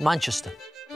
Manchester,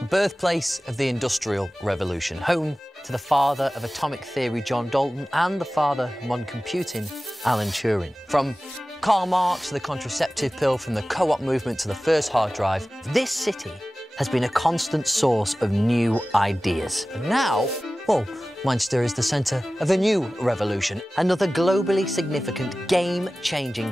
birthplace of the Industrial Revolution, home to the father of atomic theory, John Dalton, and the father of modern computing, Alan Turing. From Karl Marx to the contraceptive pill, from the co-op movement to the first hard drive, this city has been a constant source of new ideas. And now, well, Manchester is the centre of a new revolution, another globally significant, game-changing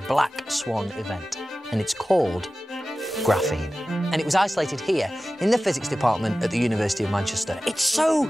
black swan event. And it's called graphene. And it was isolated here in the physics department at the University of Manchester. It's so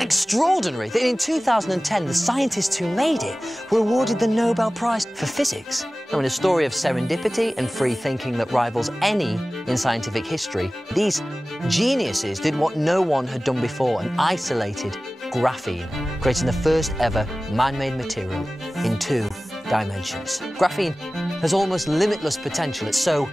extraordinary that in 2010, the scientists who made it were awarded the Nobel Prize for Physics. Now, in a story of serendipity and free thinking that rivals any in scientific history, these geniuses did what no one had done before and isolated graphene, creating the first ever man-made material in two dimensions. Graphene has almost limitless potential. It's so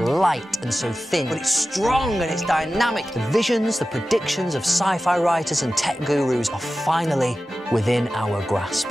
light and so thin, but it's strong and it's dynamic. The visions, the predictions of sci-fi writers and tech gurus are finally within our grasp.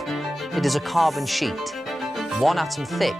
It is a carbon sheet, one atom thick,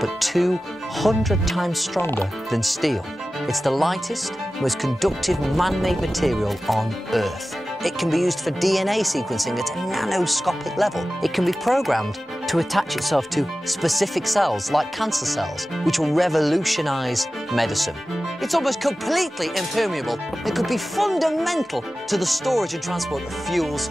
but 200 times stronger than steel. It's the lightest, most conductive man-made material on Earth. It can be used for DNA sequencing at a nanoscopic level. It can be programmed to attach itself to specific cells, like cancer cells, which will revolutionize medicine. It's almost completely impermeable and could be fundamental to the storage and transport of fuels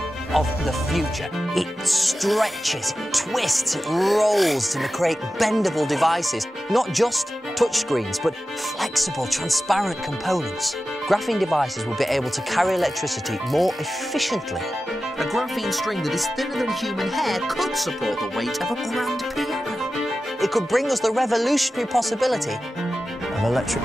of the future. It stretches, it twists, it rolls to create bendable devices, not just touchscreens, but flexible, transparent components. Graphene devices will be able to carry electricity more efficiently a graphene string that is thinner than human hair could support the weight of a grand piano. It could bring us the revolutionary possibility of electric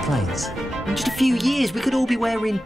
planes. In just a few years, we could all be wearing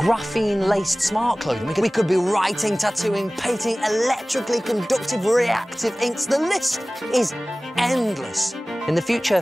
graphene-laced smart clothing. We could, we could, be writing, tattooing, painting electrically conductive reactive inks. The list is endless. In the future,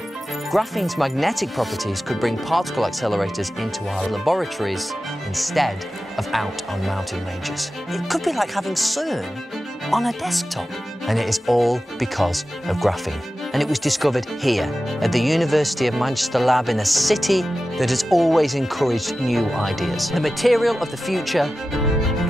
graphene's magnetic properties could bring particle accelerators into our laboratories instead of out on mountain ranges. It could be like having CERN on a desktop. And it is all because of graphene. And it was discovered here at the University of Manchester lab in a city that has always encouraged new ideas. The material of the future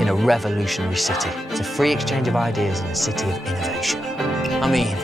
in a revolutionary city. It's a free exchange of ideas in a city of innovation. I mean,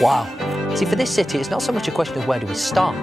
wow. See, for this city, it's not so much a question of where do we start.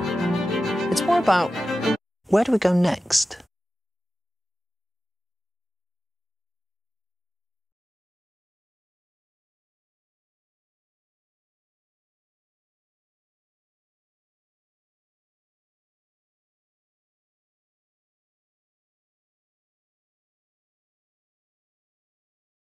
It's more about where do we go next?